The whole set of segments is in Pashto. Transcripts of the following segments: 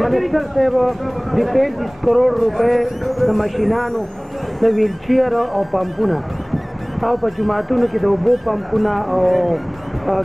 منسټر صاحب د 35 کروڑ روپے د ماشينانو د ویلچیر او پمپونه او په جماعتونو کې د وبو پمپونه او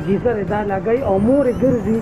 گیزر دا لګي او مور ګرځي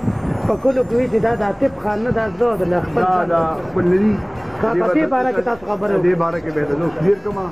په کلو کې چې دا د طب خان نه دا زړه د خپل ځان خپل لري که په دې باره کې تاسو خبرې وکړئ دې باره کې به د لوس ډیر کومه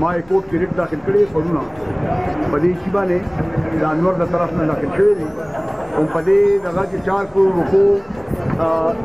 ما یې کوټ کې ریټ داخل کړی پرونه په دې شی باندې د انور د طرف نه داخل شوی دی او په دې دغه چې 4 کروڑ روپو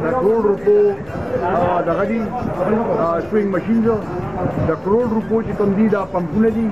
د کروڑ روپو دغه دي سوینګ ماشين زو د کروڑ روپو چې کم دي دا پمپونه دي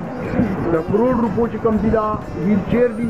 د کروڑ روپو چې کم دي دا ویل چیر دي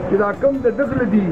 چې دا کوم د دغله دي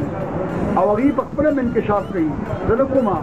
او هغه په خپل انکشاف کوي زنه کومه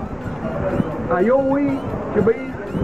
ایو وی چې به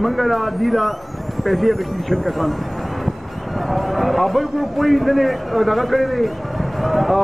منګه لا دی لا پیسې غشتي شل کسان ابل ګروپ وی نن دغه کړی دی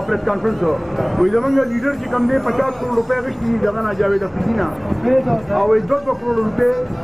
پریس کانفرنس وی زمونږ لیډر چې کم دی 50 کروڑ روپے غشتي دغه نه جاوید افریدی نه او 2 کروڑ روپے